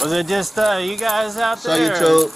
Was it just uh, you guys out So there? YouTube,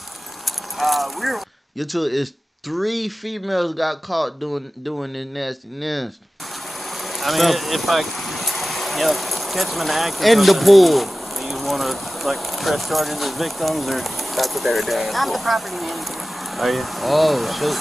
Uh, we were YouTube is three females got caught doing doing this nastiness I mean, if I, you know, catch them in the act. in the pool. Do you want to like press charges as victims, or that's what they were doing. I'm the property manager. are you? Oh shoot!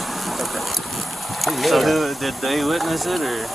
So who did they witness it, or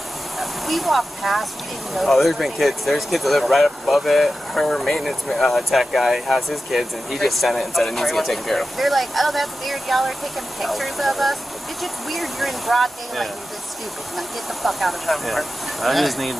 We walked past. We didn't know. Oh, there's been kids. There's kids that live right up above it. Her maintenance uh, tech guy has his kids, and he just sent it and said it needs to get taken care of. They're like, oh, that's weird. Y'all are taking pictures of us. It's just weird. You're in broad daylight. Yeah. You're just stupid. Now get the fuck out of here. yeah? I just need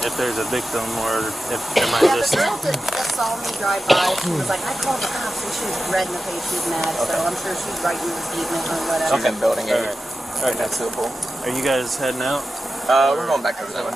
if there's a victim, or if am I Yeah, just the girl that, that saw me drive by, she was like, I called the cops, and she was red in the face. She's mad, so I'm sure she's writing a statement or whatever. She's in building All eight, right. right next to the pool. Are you guys heading out? Uh, we're going back to seven.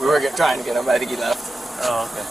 We were get, trying to get him, but I think he left. Oh, okay.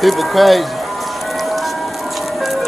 People crazy.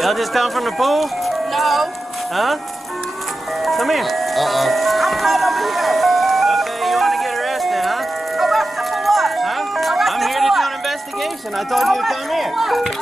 Y'all just come from the pool? No, Huh? Come here. Uh oh. I'm right over here. Okay, you want to get arrested, huh? Arrested for what? Huh? I'm here to do an investigation. I told you to come here. Arrested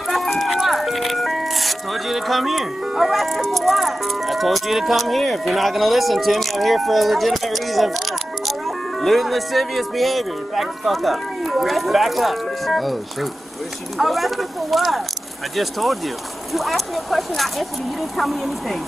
I told you to come here. for what? Arrested for what? I told you to come here. If you're not going to listen to me, I'm here for a legitimate reason. Arrested Lewd and lascivious behavior. Back the fuck up. Back up. Oh shoot! Arrested for what? I just told you. You asked me a question, I answered you. You didn't tell me anything.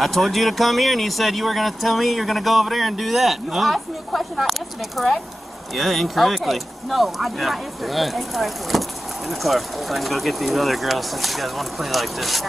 I told you to come here, and you said you were going to tell me you're going to go over there and do that. You No? asked me a question, I answered it, correct? Yeah, incorrectly. Okay. No, I did Yeah. not answer Right. it incorrectly. In the car. So I can go get these other girls since you guys want to play like this.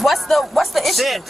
What's the What's the issue? Sit.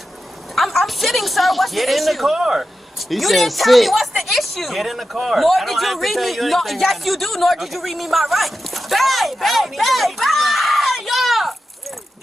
I'm, I'm sitting, sir. What's Get the in the car. He You didn't tell me what's the issue. Get in the car. Nor did you read me. you no, yes, right you do. Nor did you read me my rights. Babe, babe, need to babe, read babe.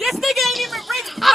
This nigga ain't even reading. Yo.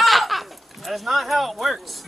That is not how it works.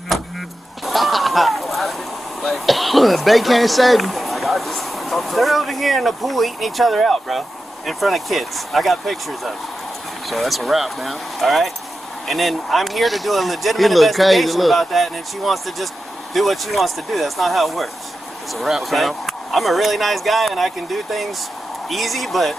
Bay can't save him. They're over here in the pool eating each other out, bro. In front of kids. I got pictures of. So that's a wrap now. All right. And then I'm here to do a legitimate He look crazy, investigation about that, and then she wants to just do what she wants to do. That's not how it works. It's a wrap, Okay. fam. I'm a really nice guy, and I can do things easy, but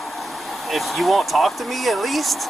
if you won't talk to me at least,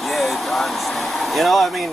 Yeah, I understand. you know, I mean,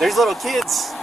there's little kids.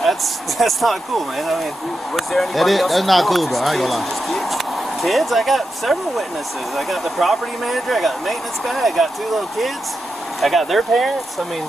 That's that's not cool, man. I mean, Was there anybody is- else? that's not cool, bro. Just I ain't gonna kids? lie. Kids? I got several witnesses. I got the property manager. I got the maintenance guy. I got two little kids. I got their parents. I mean,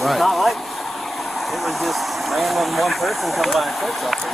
Right. not like it was just random one person come by and said something.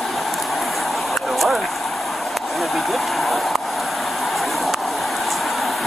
If it was, it would be different.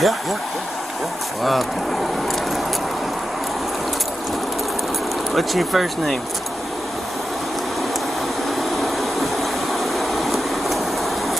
Yeah, yeah, yeah. Wow. What's your first name?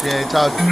She ain't talking.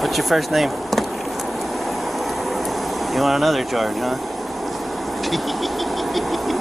What's your first name? You want another charge, huh?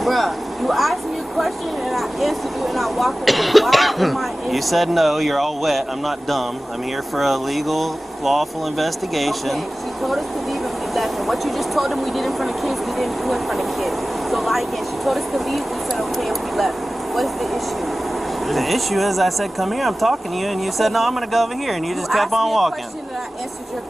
Bruh, you asked me a question and I answered you and I walked away. Why am I in You said no, you're all wet. I'm not dumb. I'm here for a legal, lawful investigation. Okay, she told us to leave and we left. And what you just told them we did in front of kids, we didn't do in front of kids. So lie again. She told us to leave, we said okay and we left. What is the issue? The issue is I said, come here, I'm talking to you, and you said, no, I'm going to go over here, and you just kept asked on walking. question and I answered your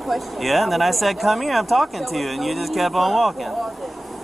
question. Yeah, and then I said, come here, I'm talking to you, and you just kept on walking.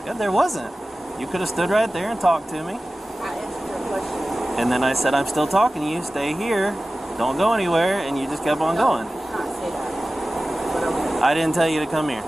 Yeah, there wasn't. You could have stood right there and talked to me. I answered your question. And then I said, I'm still talking to you, stay here, don't go anywhere, and you just kept on No, going. you did not say that. I didn't tell you to come here.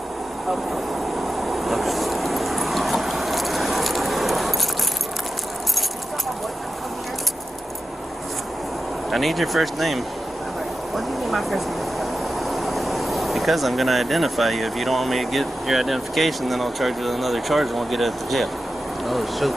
Okay. I need your first name What do you mean my first name? because I'm going to identify you. If you don't want me to get your identification, then I'll charge you with another charge and we'll get it at the jail. Oh shoot.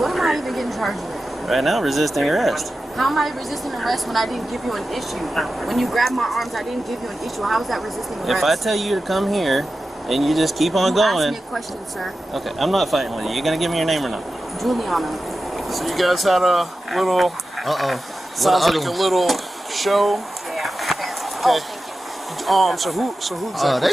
What am I even getting charged with? Right now, resisting arrest. How am I resisting arrest when I didn't give you an issue? When you grabbed my arms, I didn't give you an issue. How is that resisting arrest? If I tell you to come here and you just keep on you asked going, me a question, sir. okay, I'm not fighting with you. You gonna give me your name or not? Juliana. So you guys had a little, Uh oh. sounds like a little show. Yeah. Okay. Oh, thank you. Um. So who? So who? Exactly Oh, they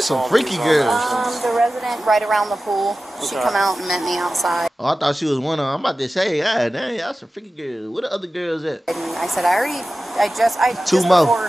some freaky girls. Um, the resident right around the pool. She come out and met me outside. Oh, I thought she was one of them. I'm about to say, yeah, dang, y'all some freaky girls. Where the other girls at? And I said, I already, I just, I Two just more. before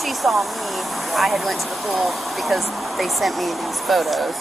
she saw me, I had went to the pool because they sent me these photos.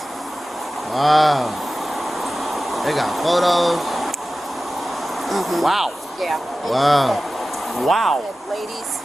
Wow. They got photos. Wow. Yeah. Wow. Wow. Ladies,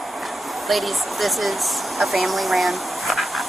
ladies, this is a family-ran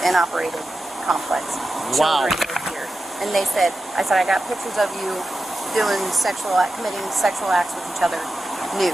and operated complex. Wow. Children live here, and they said, I said, I got pictures of you doing sexual, act- committing sexual acts with each other, nude.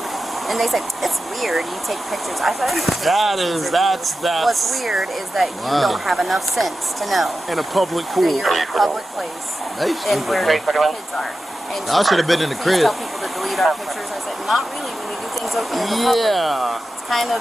And they said, it's weird. You take pictures. I said, I didn't take That pictures is- of that's- you. that's- What's weird is that you Wow. don't have enough sense to know In a public that pool. you're in a public place They and where stupid. kids are. And Y'all should have been in the please crib. Tell people to delete our pictures. I said, not really. When you do things open in the public, Yeah. it's kind of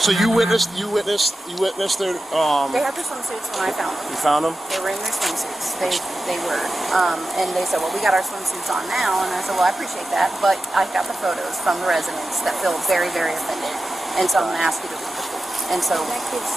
So you witnessed. You witnessed. You witnessed their. Um. They had their swimsuits when I found them. You found them. They were in their swimsuits. They they were. Um, and they said, well, we got our swimsuits on now. And I said, well, I appreciate that, but I got the photos from the residents that feel very, very offended. And so I'm going to ask you to leave the pool. And so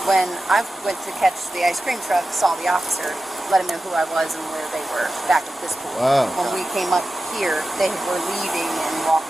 when I went to catch the ice cream truck, saw the officer, let him know who I was and where they were back at this pool. Wow. When we came up here, they were leaving and walking through here.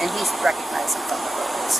And he recognized them from the photos.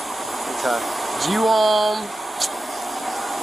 Okay. Do you um?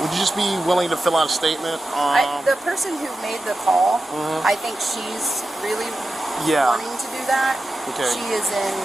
Would you just be willing to fill out a statement? I, Um. the person who made the call, Mhm. I think she's really Yeah. wanting to do that. Okay. She is in.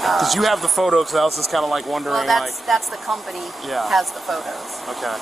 Because you have the photos. So I was just kind of like wondering, well, that's like, that's the company Yeah. has the photos, okay.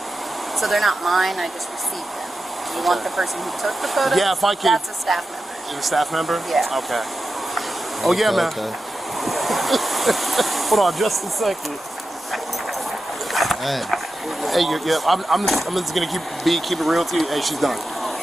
so they're not mine. I just received them. You want the person who took the photos? Yeah, if I can. That's a staff member. You a staff member? Yeah. Okay. Oh yeah, man. Okay. Hold on, just a second. Dang. Hey, you yeah, I'm, I'm, just, I'm just gonna keep be keep it real to you. Hey, she's done.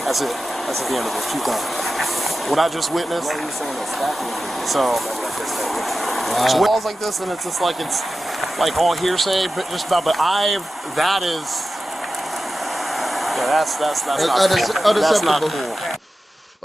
That's it. That's at the end of it. She's done. What I just witnessed. So, so Wow. calls like this, and it's just like it's like all hearsay, but just about. But I've that is. Yeah, that's that's that's That's not unac- cool. That's not cool.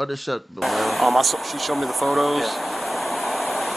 Unacceptable, man. Um, I saw, she showed me the photos. Yeah.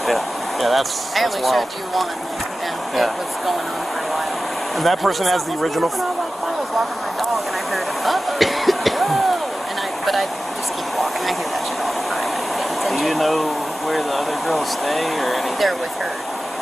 Yeah, that's I that's only wild. showed you one, and Yeah. it was going on for a while. And that person And has the original. I was like, I was walking my dog, and I heard, uh oh, whoa, and I, but I just keep walking. I hear that shit all the time. Do you know where the other girls stay or anything? They're with her.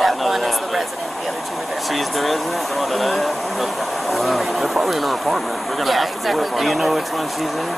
That one is the resident. The other two are there. She's the resident, the one that I have? They're probably in her apartment. They're gonna Yeah, have to exactly. be with Do you know which one she's in?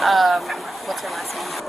Um, what's her last name?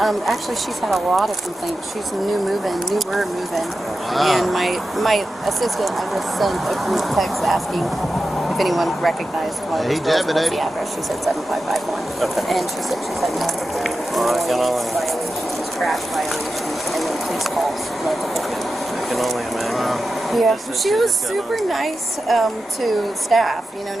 Um, actually, she's had a lot of complaints. She's a new move-in, newer move-in. And my my assistant, I just sent a group text asking if anyone recognized one of Hey, those girls. Jabbit, What's eh? the address? She said 7551. Okay. And she said she's had no I can noise only- violations, just crash violations, and then police calls. multiple. I can only imagine. Yeah, she she was super nice um, to staff. You know what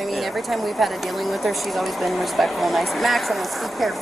I mean? Yeah. Every time we've had a dealing with her, she's always been respectful and nice. Max, I'm gonna be careful.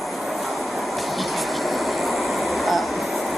Um,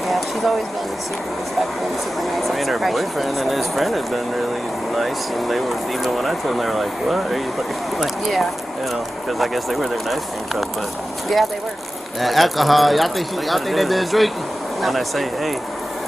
yeah, she's always been super respectful and super nice. I mean, her I'm surprised she boyfriend thinks and his friend had been really nice, and they were even when I told them, they were like, "What are you like?" like Yeah, you know, because I guess they were their nice cream truck. But yeah, they were. That alcohol, y'all think she, y'all think they been drinking? when I say, "Hey,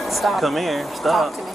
Stop. come here, Talk stop," to me.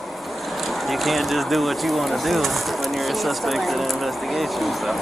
you can't just do what you want to do when you're a She needs suspect in an investigation. So,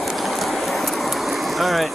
all right,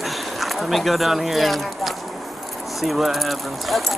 let me go down here yeah, and down here. see what happens. Okay.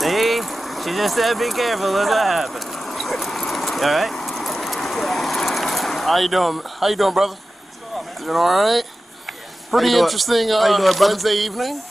See, she just said, "Be careful." Look what happened. All right. How you doing? How you doing, brother? Doing all right? Pretty doing? interesting uh, doing. Wednesday evening.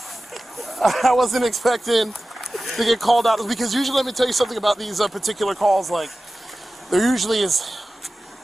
I wasn't expecting to get called out because usually, let me tell you something about these uh, particular calls. Like, there usually is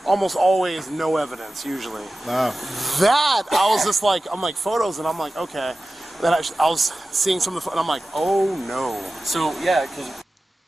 almost always no evidence. Usually, Wow. that I was just like, I'm like photos, and I'm like, okay. Then I, I was seeing some of the, pho- and I'm like, oh no. So yeah, because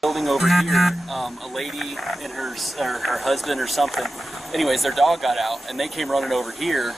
building over here, um, a lady and her or her husband or something. Anyways, their dog got out and they came running over here,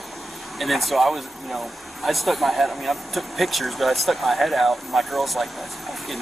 and then so I was, you know, I stuck my head. I mean, I took pictures, but I stuck my head out, and my girl's like, "That's fucking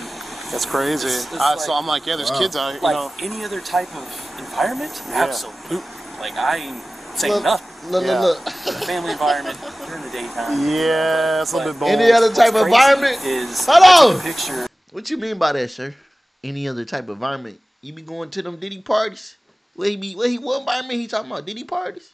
That's crazy. It's- it's I, so I'm like, yeah, there's Wow. kids out, you like know. any other type of environment." Yeah. Absolutely. Like I ain't saying Look, nothing. look, Yeah. look, look. Family environment during the daytime. Yeah, it's a little bit bold. Any other type of environment? is Hold on. picture. What you mean by that, sir? Any other type of environment? You be going to them Diddy parties? Where he be? Where he? What environment he talking about? Diddy parties?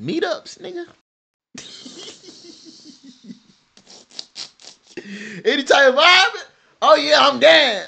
Meetups, nigga. Anytime vibe. Oh yeah, I'm down.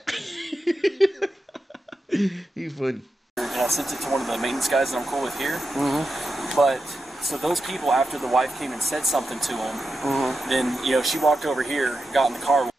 he funny. and I sent it to one of the maintenance guys that I'm cool with here. Mm-hmm. But so those people, after the wife came and said something to them, mm-hmm. then you know she walked over here, got in the car,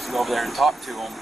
stairs to go over there and talk to them,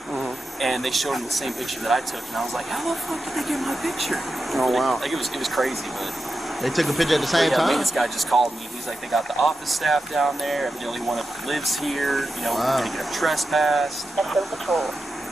and they showed him the same picture that I took, and I was like, how the fuck did they get my picture? Oh wow. Like it was it was crazy, but They took a picture at the same yeah, time. maintenance guy just called me. He's like, they got the office staff down there. Evidently, one of them lives here. You know, Wow. we're gonna get him trespassed.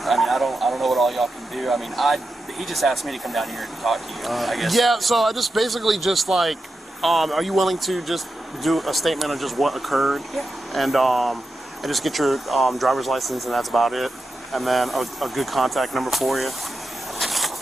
I mean, I don't, I don't know what all y'all can do. I mean, I, he just asked me to come down here and talk to you. Uh, I guess. Yeah, so I just basically just like, um, are you willing to just do a statement of just what occurred? Yeah. And um, and just get your um, driver's license, and that's about it. And then a, a good contact number for you.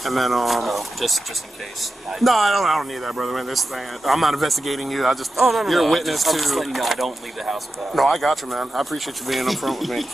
And then um, Oh, just, just in case. I, no, I don't. I don't need that, brother. Man, this thing. I'm not investigating you. I just. Oh no, no, You're no. a I'm witness just, I'm just to. letting you know I don't leave the house without. No, I got you, man. I appreciate you being upfront with me.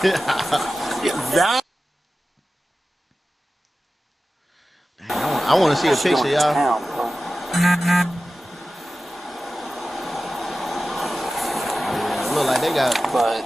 Yeah. that I want to see a She's going picture, y'all. town, bro. Look like they got But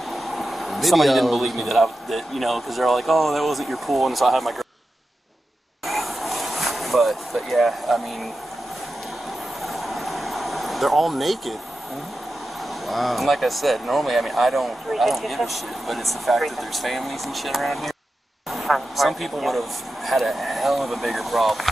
somebody didn't believe me that I, that you know, because they're all like, oh, that wasn't your pool, and so I had my girl. But, but yeah, I mean, they're all naked. Mm-hmm. Wow. And like I said, normally, I mean, I don't, I don't give a shit, but it's the fact that there's families and shit around here. Some people would have had a hell of a bigger problem.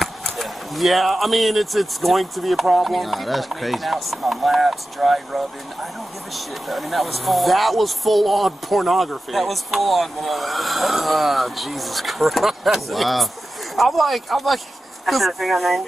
Than- Yeah, I mean it's it's going to be a problem. Nah, that's like crazy. out, sitting on laps, dry rubbing. I don't give a shit. I mean, that was full. That was full on pornography. that was full on. Well, Ah, Jesus Christ. Wow. I'm like, I'm like, 'cause-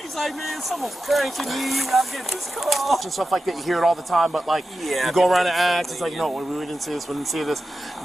he's like, man, someone's pranking me. I'm getting this call. and stuff like that. You hear it all the time, but like Yeah, you go around and people act. It's like, friendly no, we, we didn't see this. We didn't see this.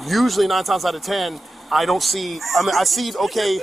Usually, nine times out of ten, I don't see. I mean, I see. Okay,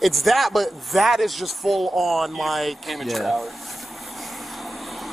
it's that, but that is just full on like. You Came in Yeah. shower.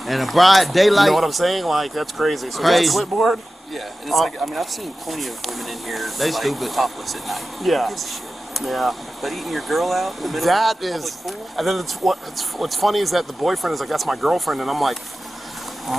And a bright daylight. You know what I'm saying? Like that's crazy. So Crazy. that clipboard. Yeah, and it's Uh, like, I mean, I've seen plenty of women in here They like, stupid. topless at night. Yeah. Gives a shit? Yeah. But eating your girl out in the middle That of a is, public pool? and then it's what it's, what's funny is that the boyfriend is like, that's my girlfriend, and I'm like,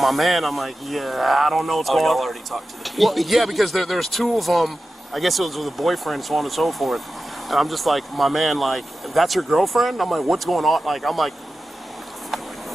my man, I'm like, yeah, I don't know what's Oh, going y'all on. already talked to the people. Well, yeah, because there, there's two of them. I guess it was with a boyfriend, so on and so forth. And I'm just like, my man, like, that's your girlfriend? I'm like, what's going on? Like, I'm like,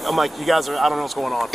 I'm like, you guys are, I don't know what's going on.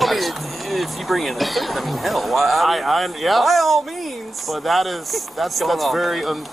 I mean, if you bring in a third, I mean, hell, why? I I, mean, I, yeah. by all means. But that is, that's, that's on. very, un,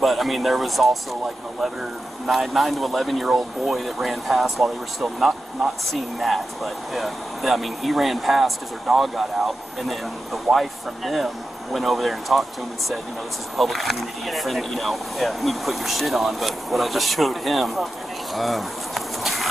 But I mean, there was also like an 11 9, 9 to 11 year old boy that ran past while they were still not not seeing that. But yeah. I mean, he ran past because their dog got out, and then the wife from them went over there and talked to him and said, you know, this is a public community and friendly, you know, Yeah. you need to put your shit on. But what I just showed him, um,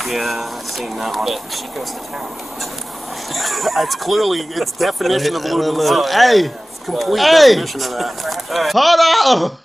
Yeah, I've seen that one. but she goes to town. It's clearly, it's definition of Look, Lulu. Hey, It's complete Hey! definition of that. hold on.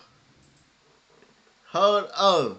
Hold on.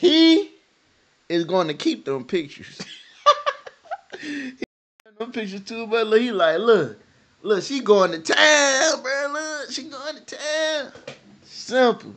He is going to keep them pictures. he them pictures too, but he like, look, look, she going to town, bro. Look, she going to town. Simple.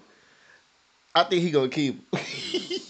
I think he gonna keep. he,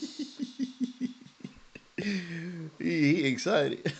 he excited.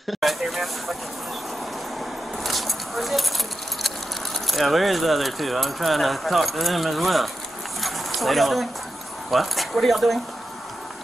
Yeah, where is the other two? I'm trying to talk to them as well. They don't. What? What are y'all doing?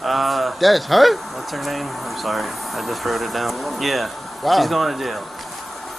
Uh, That's her. what's her name? I'm sorry, I just wrote it down. Yeah, Wow. she's going to jail.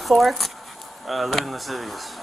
For? Uh, live in the cities.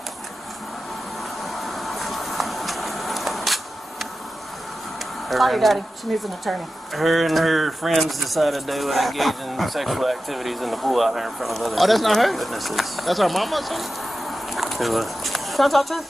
Her Call your daddy. She needs an attorney. Her and her friends decided they would engage in sexual activities in the pool out there in front of other Oh, that's not her? witnesses. That's her mama. or something? Who, uh, Can I talk to her?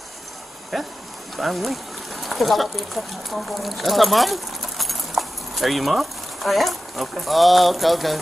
yeah, fine with me. Because I won't be accepting the phone call. That's calls. her mama. Are you mom? I am. Okay. Oh, okay, okay.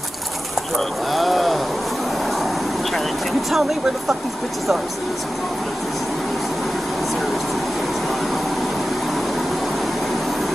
Wow. You tell me where the fuck these bitches are.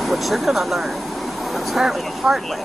What you're gonna learn, apparently the hard way,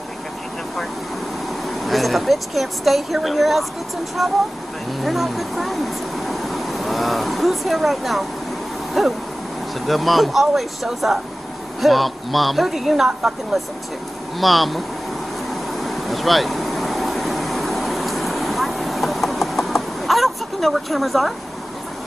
is if a bitch can't stay here when your ass gets in trouble, they're not good mm. friends. Wow. Who's here right now? Who? It's a good mom. Who always shows up? Who? Mom, Who do you not fucking listen to? mama. That's right. I don't fucking know where cameras are.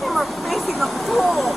camera facing the pool.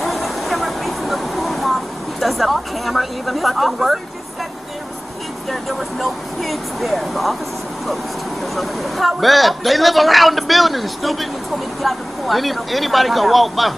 There's a camera facing the pool, mom. Does that Officer- camera even this fucking officer work? just said that there was kids there. There was no kids there. The office is closed. There's. How would the they live around the building, stupid. told me to get out the pool. Any, anybody can walk by.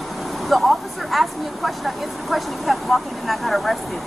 The officer asked me a question. I answered the question and kept walking, and I got arrested.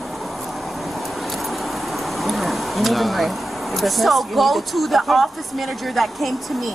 You need to Nah. mind your business. So go need to the office manager that came to me.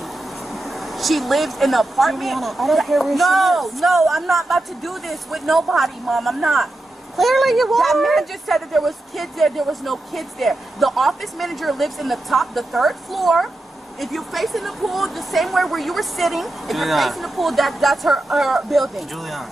She lives in the apartment. Juliana, I don't care where she no, lives. no, I'm not about to do this with nobody, mom. I'm not. Clearly you That are. man just said that there was kids there. There was no kids there. The office manager lives in the top, the third floor. If you're facing the pool, the same way where you were sitting, if you're facing the pool, that that's her her building. Julian,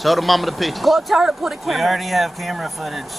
Show the mama the picture. Go tell her to put a we camera. already have camera footage.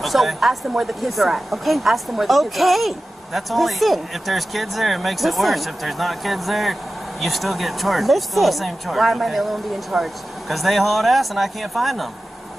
Okay? So ask them where the kids are at. Okay. Ask them where the kids are. at. Okay. That's only listen. if there's kids there, it makes Listen. it worse. If there's not kids there, you still get charged. It's still the same charge. Why am I the only one being charged? Because they hauled ass and I can't find them.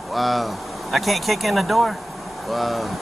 Wow. I can't kick in the door. Wow.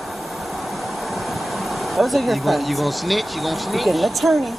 Those are your You gonna, friends. you gonna snitch? You gonna You snitch? get an attorney.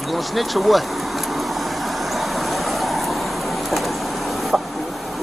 You gonna snitch or what?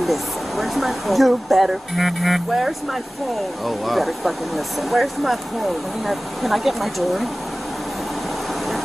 Listen. Where's my phone? You better, mm-hmm. Where's my phone? Oh you wow. better fucking listen. Where's my phone? Can I- Can I get my jewelry?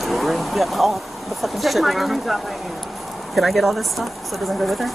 Jewelry? Yeah, all the fucking Take shit my around. earrings out right here. Can I get all this stuff so it doesn't go with her?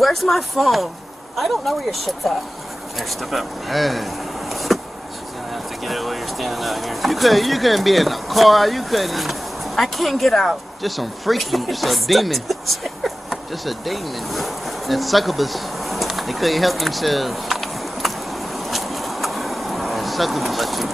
Where's my phone? I don't know where your shit's at. Here, step up. Hey. She's gonna have to get it while you're standing out here. You couldn't you couldn't be in a car, you couldn't I can't get out. just some freaky, just a demon. Just a demon. That succubus. They couldn't help themselves. That succubus. Let you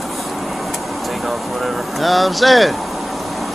take off whatever. You know what I'm saying?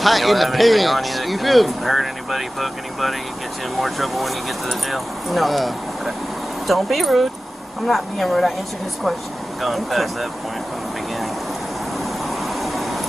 Hot You in don't the have on pants. you You feel me? hurt anybody, poke anybody, get you in more trouble when you get to the jail. No. Uh, Don't be rude. I'm not being rude. I answered his question. Gone Okay. past that point from the beginning.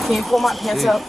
Can you pull my pants Dude. up?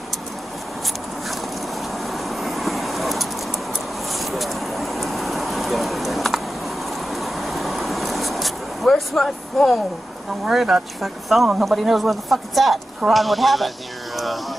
Where's my phone? Don't worry about your fucking phone. Nobody knows where the fuck it's at. Quran would have it. With your uh,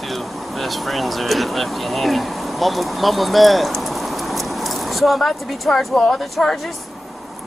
two best friends there that left you hanging. mama, mama mad. So I'm about to be charged with all the charges?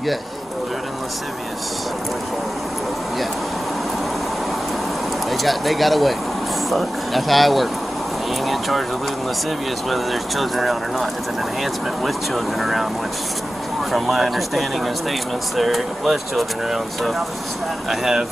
Yes, Lewd and lascivious. yes. They got they got away. Fuck. That's how I works. You can get charged with lewd and lascivious whether there's children around or not. It's an enhancement with children around, which, from my understanding and statements, there was children around. So I have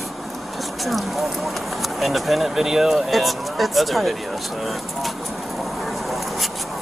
independent video and It's- it's other tight. video. So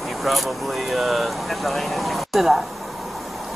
you probably uh, To that.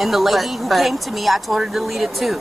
And the lady But- who but- came to me, I told her to delete it too.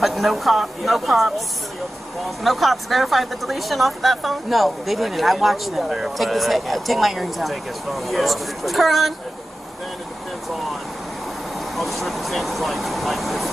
But no cop, no cops, no cops verified the deletion off of that phone. No, they didn't. I watched them. Take this. head- uh, Take my earrings out. take his phone. off. Quran. Then it depends on other circumstances like like this.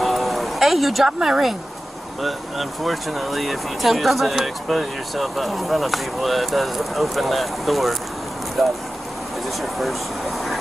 Uh, hey, you dropped my ring. But unfortunately, if you Tell- choose to expose yourself out in front of people, it does open that door. Done. Is this your first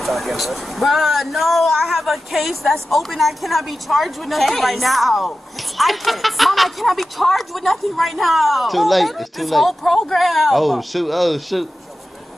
time getting this? Bruh, no, I have a case that's open. I cannot be charged with nothing Case? right now. I can't, Mom, I cannot be charged with nothing right now. Too late. It's too This late. whole program. Oh shoot! Oh shoot!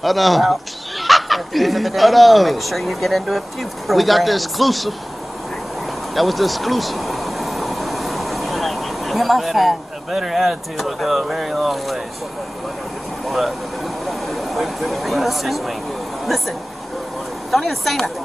Hold on. Well, at the end of the day, Hold on. make sure you get into a few programs. We got the exclusive. That was the exclusive. Get my a better, phone. a better attitude will go a very long ways. But Are you that's listening? just me. Listen. Don't even say nothing.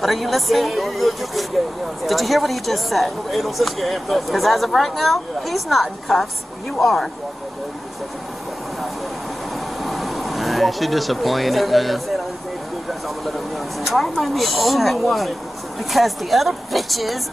But are you listening? Did you hear what he just said? Because as of right now, he's not in cuffs. You are. Man, she disappointed, man. Why am I the only Shit. one? Because the other bitches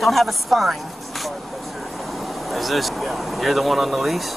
don't have a spine. Is this, you're the one on the lease?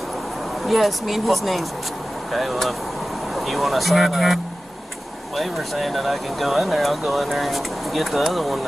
Yes, me and his oh. name. Okay, well, if you want to sign a waiver saying that I can go in there, I'll go in there and get the other one.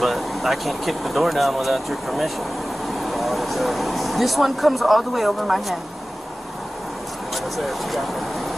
But I can't kick the door down without your permission. This one comes all the way over my head.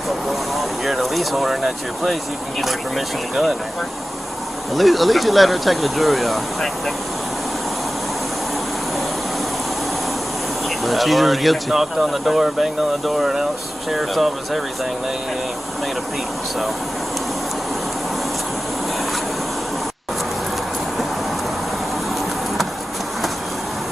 If you're the leaseholder and that's your place, you can give her permission to go in there. At least, at least you let her take the jury off. But I've she's already guilty. knocked on the door, banged on the door, announced sheriff's office, everything. They ain't made a peep. So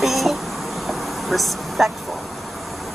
Be respectful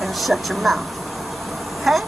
and shut your mouth. Okay?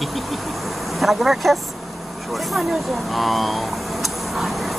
Can I give her a kiss? Kiss my nose, yeah. Oh,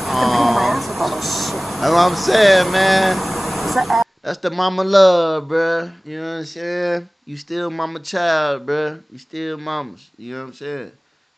You can pain my oh. ass with all this shit. that's what I'm saying, man. Is that ass? That's the mama love, bruh. You know what I'm saying? You still mama child, bruh. You still mamas. You know what I'm saying?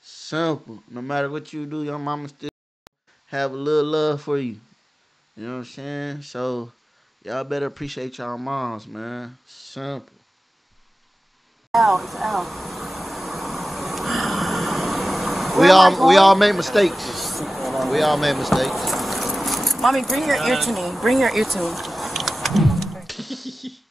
Simple. No matter what you do, your mama still have a little love for you. You know what I'm saying? So y'all better appreciate y'all moms, man. Simple. L. It's L. We Where am I all we all make mistakes. We all make mistakes. Mommy, bring your ear to me. Bring your ear to me.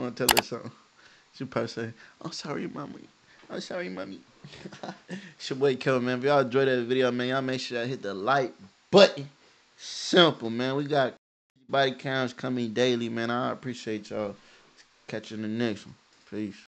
She wanna tell her something. She probably say, "I'm sorry, mommy. I'm sorry, mommy." it's your boy Kevo, man. If y'all enjoyed that video, man, y'all make sure y'all hit the like button. Simple, man. We got body cams coming daily, man. I appreciate y'all. Catching the next one. Peace.